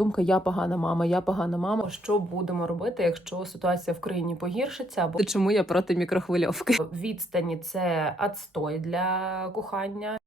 Думка, я погана мама, я погана мама. Що будемо робити, якщо ситуація в країні погіршиться? Або чому я проти мікрохвильовки? Відстані це адстой для кохання.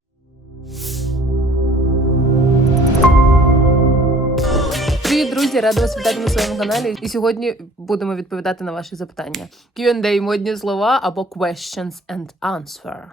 Привіт, друзі! Рада вас вітати на своєму каналі. І сьогодні будемо відповідати на ваші запитання. Q&A – модні слова або questions and answer.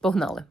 Погнали!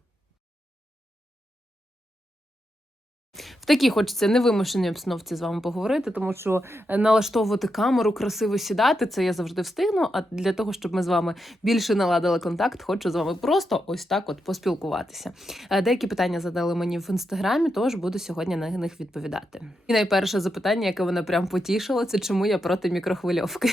Такій хочеться невимушеній обстановці з вами поговорити, тому що е, налаштовувати камеру, красиво сідати, це я завжди встигну. А для того, щоб ми з вами більше наладили контакт, хочу з вами просто ось так от поспілкуватися. Е, Деякі питання задали мені в інстаграмі, тож буду сьогодні на них відповідати. І найперше запитання, яке мене прям потішило, це чому я проти мікрохвильовки.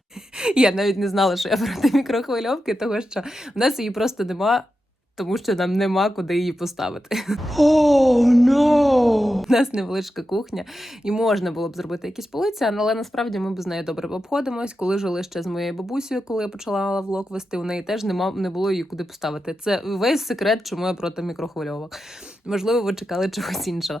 Я навіть не знала, що я проти мікрохвильовки, тому що в нас її просто нема, тому що нам нема куди її поставити. Oh no! У нас невеличка кухня, і можна було б зробити якісь полиці, але насправді ми без неї добре обходимось. Коли жили ще з моєю бабусею, коли я почала влог вести, у неї теж нема не було її куди поставити. Це весь секрет, чому я проти мікрохвильовок. Можливо, ви чекали чогось іншого.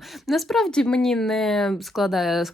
Насправді мені не складає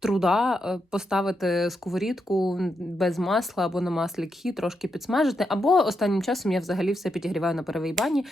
труда е, поставити сковорідку без масла або на маслі кхі, трошки підсмажити. Або останнім часом я взагалі все підігріваю на перевій бані.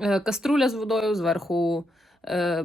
Е, Каструля з водою зверху. Е,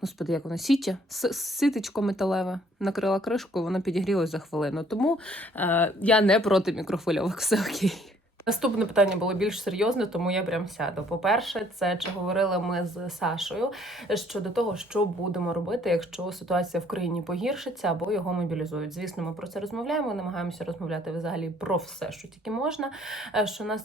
Господи, як воно сіття, С- ситечко металеве, накрила кришкою, воно підігрілось за хвилину. Тому е, я не проти мікрохвильовок, все окей. Наступне питання було більш серйозне, тому я прям сяду. По-перше, це чи говорили ми з Сашою щодо того, що будемо робити, якщо ситуація в країні погіршиться або його мобілізують. Звісно, ми про це розмовляємо. Намагаємося розмовляти взагалі про все, що тільки можна, е, що нас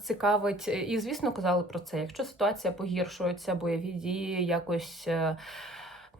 цікавить. І звісно, казали про це. Якщо ситуація погіршується, бойові дії якось.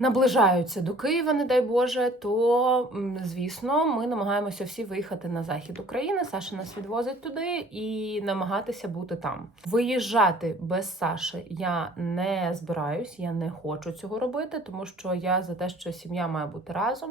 Наближаються до Києва, не дай Боже, то звісно, ми намагаємося всі виїхати на захід України. Саша нас відвозить туди і намагатися бути там. Виїжджати без Саші я не збираюсь, я не хочу цього робити, тому що я за те, що сім'я має бути разом,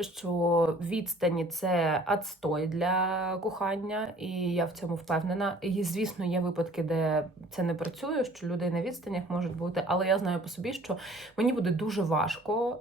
що відстані це адстой для кохання, і я в цьому впевнена. І звісно, є випадки, де це не працює, що люди на відстанях можуть бути, але я знаю по собі, що мені буде дуже важко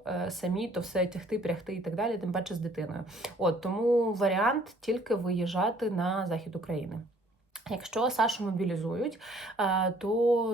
е, самі то все тягти, прягти і так далі, тим паче з дитиною. От тому варіант тільки виїжджати на захід України. Якщо Сашу мобілізують, е, то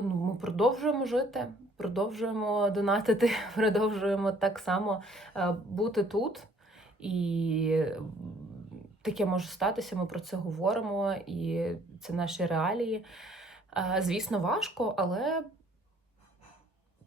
ну, ми продовжуємо жити, продовжуємо донатити, продовжуємо так само е, бути тут. І таке може статися, ми про це говоримо, і це наші реалії. Звісно, важко, але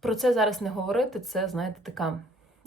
про це зараз не говорити, це, знаєте, така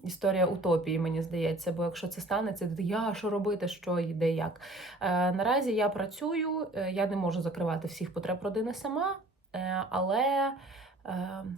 історія утопії, мені здається. Бо якщо це станеться, то я що робити, що і де як. Е, наразі я працюю, е, я не можу закривати всіх потреб родини сама, е, але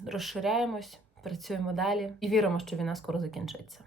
розширяємось, працюємо далі і віримо, що війна скоро закінчиться.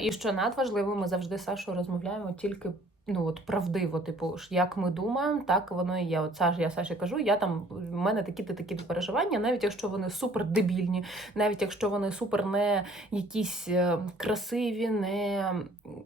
І що надважливо, ми завжди з Сашою розмовляємо тільки ну от правдиво, типу, як ми думаємо, так воно і є. От Саш, я Саші кажу, я там в мене такі-то такі переживання, навіть якщо вони супер дебільні, навіть якщо вони супер не якісь е, красиві, не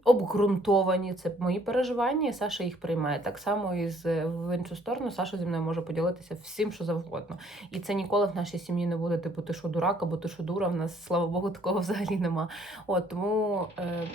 обґрунтовані. Це мої переживання, і Саша їх приймає. Так само і з в іншу сторону Саша зі мною може поділитися всім, що завгодно. І це ніколи в нашій сім'ї не буде, типу, ти що дурак, або ти що дура. В нас, слава Богу, такого взагалі нема. От тому. Е...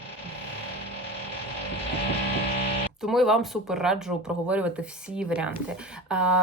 Тому і вам супер раджу проговорювати всі варіанти.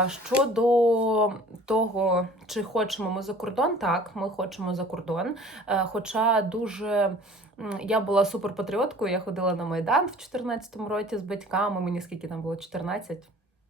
Щодо того, чи хочемо ми за кордон, так, ми хочемо за кордон. Е, Хоча дуже я була суперпатріоткою, я ходила на Майдан в 2014 році з батьками. Мені скільки там було 14?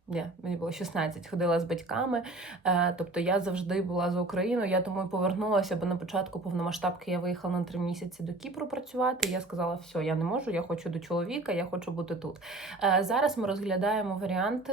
Ні, мені було 16, ходила з батьками. Е, тобто я завжди була за Україну. Я тому і повернулася, бо на початку повномасштабки я виїхала на три місяці до Кіпру працювати. Я сказала, все, я не можу, я хочу до чоловіка, я хочу бути тут. Е, зараз ми розглядаємо варіанти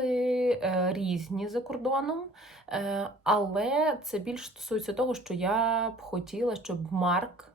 е, різні за кордоном, але це більш стосується того, що я б хотіла, щоб Марк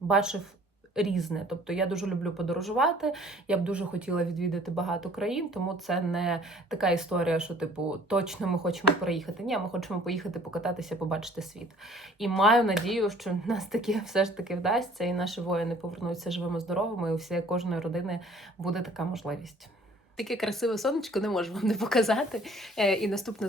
бачив. Різне, тобто я дуже люблю подорожувати. Я б дуже хотіла відвідати багато країн, тому це не така історія, що типу точно ми хочемо переїхати. Ні, ми хочемо поїхати покататися, побачити світ. І маю надію, що нас таке все ж таки вдасться, і наші воїни повернуться живими, здоровими. І у всієї кожної родини буде така можливість. Таке красиве сонечко не можу вам не показати. Е, І наступне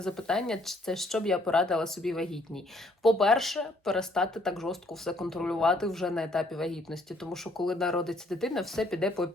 запитання: це що б я порадила собі вагітній? По-перше, перестати так жорстко все контролювати вже на етапі вагітності, тому що коли народиться дитина, все піде по.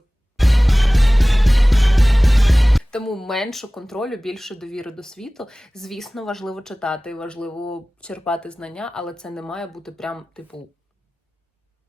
Тому менше контролю, більше довіри до світу. Звісно, важливо читати, важливо черпати знання, але це не має бути прям, типу,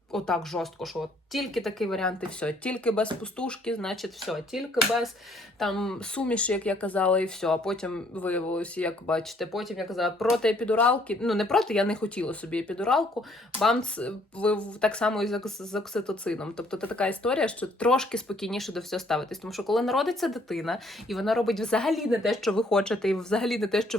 отак жорстко, що от тільки варіант і все, тільки без пустушки, значить все, тільки без там суміші, як я казала, і все. А потім виявилося, як бачите, потім я казала проти епідуралки. Ну не проти, я не хотіла собі епідуралку. Бамц, ви так само і з окситоцином. Тобто це така історія, що трошки спокійніше до всього ставитись. Тому що коли народиться дитина, і вона робить взагалі не те, що ви хочете, і взагалі не те, що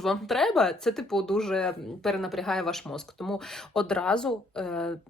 вам треба, це типу дуже перенапрягає ваш мозк. Тому одразу. Е-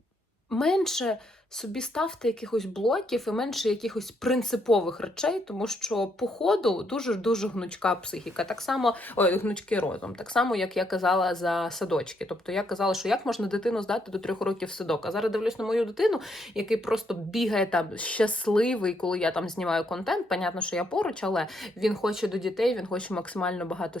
менше собі ставте якихось блоків і менше якихось принципових речей, тому що по ходу дуже дуже гнучка психіка. Так само ой, гнучкий розум. Так само, як я казала за садочки. Тобто я казала, що як можна дитину здати до трьох років в садок. А зараз дивлюсь на мою дитину, який просто бігає там щасливий, коли я там знімаю контент. Понятно, що я поруч, але він хоче до дітей, він хоче максимально багато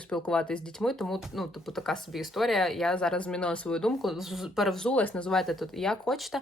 спілкуватися з дітьми. Тому ну, типу, така собі історія. Я зараз змінила свою думку, перевзулась, називайте тут як хочете.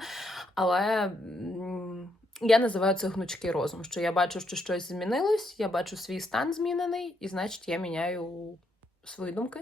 Але я називаю це гнучкий розум. Що я бачу, що щось змінилось, я бачу свій стан змінений, і значить я міняю свої думки.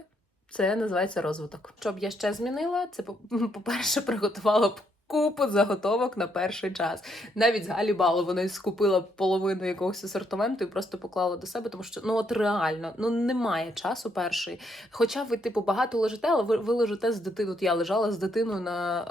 Це називається розвиток. Що б я ще змінила? Це по-перше, приготувала б купу заготовок на перший час. Навіть з Галі Балованої скупила половину якогось асортименту і просто поклала до себе, тому що ну от реально ну немає часу перший. Хоча ви, типу, багато лежите, але ви, ви лежите з дитиною. От я лежала з дитиною на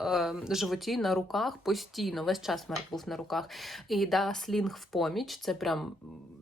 е, животі, на руках постійно. Весь час Марк був на руках. І да, слінг в поміч. Це прям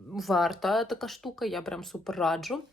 варта така штука. Я прям супер раджу.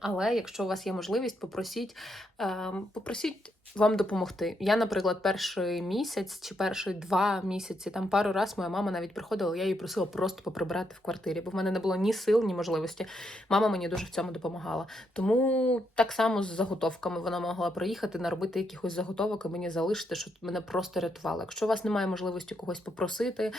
Але якщо у вас є можливість, попросіть, ем, попросіть вам допомогти. Я, наприклад, перший місяць чи перші два місяці, там пару раз моя мама навіть приходила, я її просила просто поприбирати в квартирі, бо в мене не було ні сил, ні можливості. Мама мені дуже в цьому допомагала. Тому так само з заготовками вона могла приїхати, наробити якихось заготовок і мені залишити, що мене просто рятувало. Якщо у вас немає можливості когось попросити, е,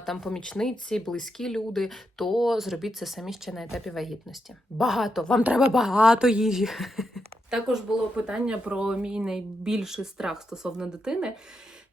там помічниці, близькі люди, то зробіть це самі ще на етапі вагітності. Багато, вам треба багато їжі. Також було питання про мій найбільший страх стосовно дитини.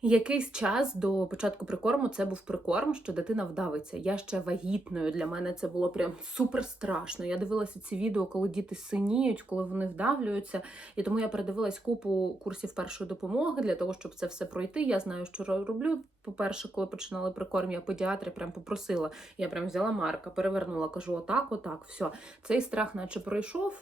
Якийсь час до початку прикорму це був прикорм, що дитина вдавиться. Я ще вагітною. Для мене це було прям супер страшно. Я дивилася ці відео, коли діти синіють, коли вони вдавлюються. І тому я передивилась купу курсів першої допомоги для того, щоб це все пройти. Я знаю, що роблю. По-перше, коли починали прикорм, я педіатри прям попросила. Я прям взяла Марка, перевернула, кажу: отак, отак, все. Цей страх, наче пройшов.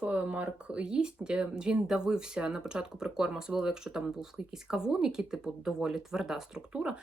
е, Марк їсть. е, Він давився на початку прикорму, особливо якщо там був якийсь кавун, який типу доволі тверда структура.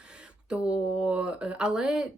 То е, але.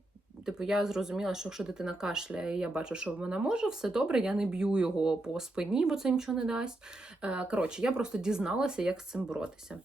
Типу, я зрозуміла, що якщо дитина кашляє, і я бачу, що вона може, все добре, я не б'ю його по спині, бо це нічого не дасть. Е, Коротше, я просто дізналася, як з цим боротися.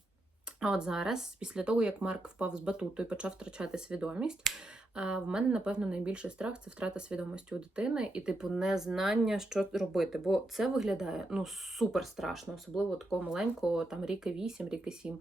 А от зараз, після того, як Марк впав з батуту і почав втрачати свідомість, е, в мене, напевно, найбільший страх це втрата свідомості у дитини і, типу, незнання, що робити. Бо це виглядає ну супер страшно, особливо такого маленького, там ріки 8, ріки 7.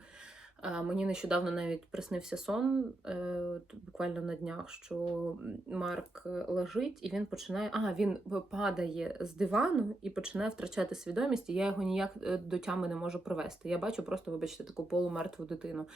Мені нещодавно навіть приснився сон, е, буквально на днях, що Марк е, лежить і він починає. А, він падає з дивану і починає втрачати свідомість, і я його ніяк е, до тями не можу привести. Я бачу просто, вибачте, таку полумертву дитину.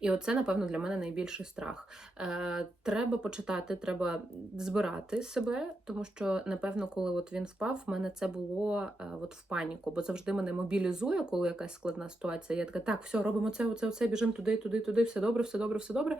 І оце, напевно, для мене найбільший страх. Е, Треба почитати, треба збирати себе, тому що, напевно, коли от він впав, в мене це було е, от в паніку, бо завжди мене мобілізує, коли якась складна ситуація. Я така, так, все, робимо це, оце, оце, біжимо туди, туди, туди, все добре, все добре, все добре.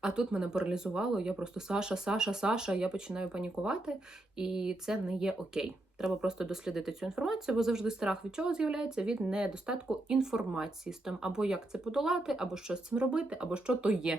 А тут мене паралізувало, я просто Саша, Саша, Саша, я починаю панікувати, і це не є окей. Треба просто дослідити цю інформацію, бо завжди страх від чого з'являється від недостатку інформації з тим, або як це подолати, або що з цим робити, або що то є.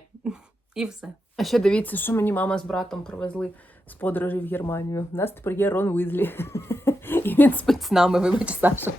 І все. А ще дивіться, що мені мама з братом привезли з подорожі в Германію. У нас тепер є Рон Уізлі. І він спить з нами, вибач, Саша.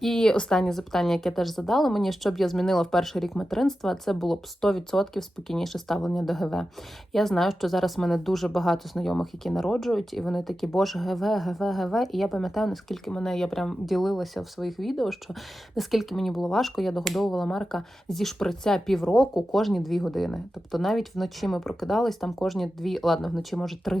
І останнє запитання, яке теж задали мені, що б я змінила в перший рік материнства, це було б 100% спокійніше ставлення до ГВ. Я знаю, що зараз в мене дуже багато знайомих, які народжують, і вони такі, боже, ГВ, ГВ, ГВ. І я пам'ятаю, наскільки мене я прям ділилася в своїх відео, що наскільки мені було важко, я догодовувала Марка зі шприця півроку кожні дві години. Тобто навіть вночі ми прокидались там кожні дві, ладно, вночі, може, три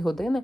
години.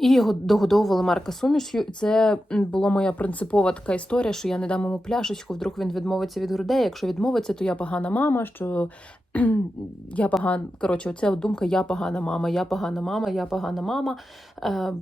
І його догодовували Марка сумішю. Це була моя принципова така історія, що я не дам йому пляшечку, вдруг він відмовиться від грудей. Якщо відмовиться, то я погана мама, що я погана. Коротше, оця думка я погана мама, я погана мама, я погана мама. Е,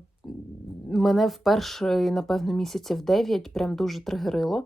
мене в перший, напевно, місяців дев'ять прям дуже тригерило.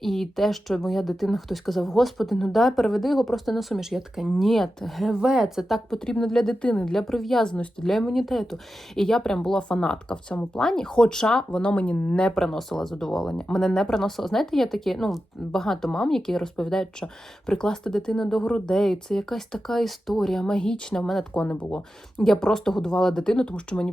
І те, що моя дитина хтось казав, господи, ну дай переведи його просто на суміш. Я така, ні, ГВ, це так потрібно для дитини, для прив'язаності, для імунітету. І я прям була фанатка в цьому плані, хоча воно мені не приносило задоволення. Мене не приносило. Знаєте, є такі, ну багато мам, які розповідають, що прикласти дитину до грудей це якась така історія магічна. В мене такого не було. Я просто годувала дитину, тому що мені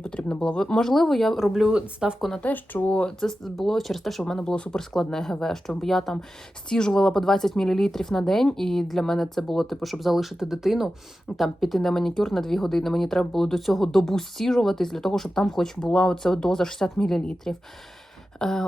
потрібно було. Можливо, я роблю ставку на те, що це було через те, що в мене було суперскладне ГВ, що я там стіжувала по 20 мл на день, і для мене це було типу, щоб залишити дитину, там піти на манікюр на 2 години. Мені треба було до цього добу стіжуватись для того, щоб там хоч була оця доза 60 мл.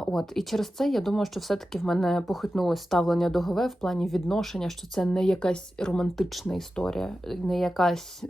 От і через це я думаю, що все-таки в мене похитнулося ставлення до ГВ в плані відношення, що це не якась романтична історія, не якась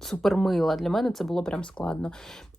супермила. Для мене це було прям складно.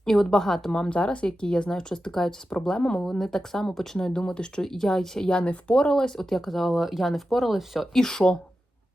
І от багато мам зараз, які я знаю, що стикаються з проблемами, вони так само починають думати, що я, я не впоралась. От я казала, я не впоралась, все, і що?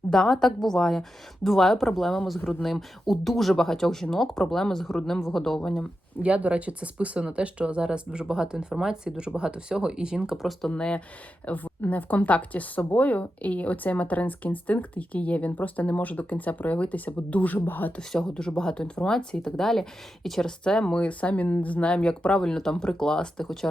Да, так буває. Буває проблемами з грудним. У дуже багатьох жінок проблеми з грудним вигодовуванням. Я, до речі, це списую на те, що зараз дуже багато інформації, дуже багато всього, і жінка просто не в не в контакті з собою. І оцей материнський інстинкт, який є, він просто не може до кінця проявитися, бо дуже багато всього, дуже багато інформації і так далі. І через це ми самі не знаємо, як правильно там прикласти. Хоча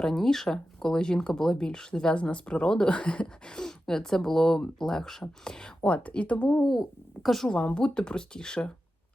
раніше, коли жінка була більш зв'язана з природою, це було легше. От і тому кажу вам, будьте простіше.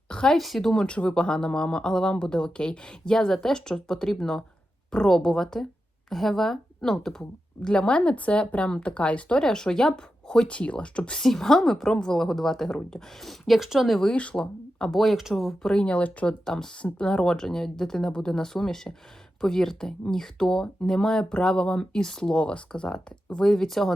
Хай всі думають, що ви погана мама, але вам буде окей. Я за те, що потрібно пробувати ГВ. Ну, типу, для мене це прям така історія, що я б хотіла, щоб всі мами пробували годувати груддю. Якщо не вийшло, або якщо ви прийняли, що там з народження дитина буде на суміші, повірте, ніхто не має права вам і слова сказати. Ви від цього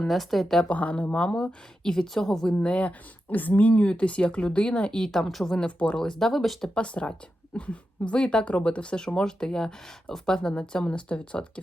не стаєте поганою мамою, і від цього ви не змінюєтесь як людина, і там, що ви не впорались. Да, вибачте, посрать. Ви і так робите все, що можете. Я впевнена на цьому на 100%.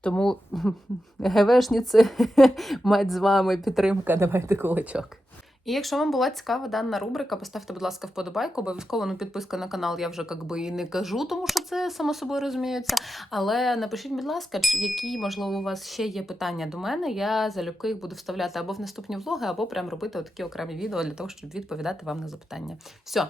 Тому ГВшниці, мать з вами, підтримка, давайте кулачок. І якщо вам була цікава дана рубрика, поставте, будь ласка, вподобайку, обов'язково ну, підписка на канал я вже як би і не кажу, тому що це само собою розуміється. Але напишіть, будь ласка, які, можливо, у вас ще є питання до мене. Я залюбки їх буду вставляти або в наступні влоги, або прям робити отакі окремі відео для того, щоб відповідати вам на запитання. Все,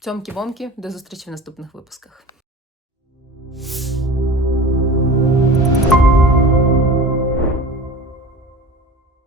цьомкі-бомки, до зустрічі в наступних випусках.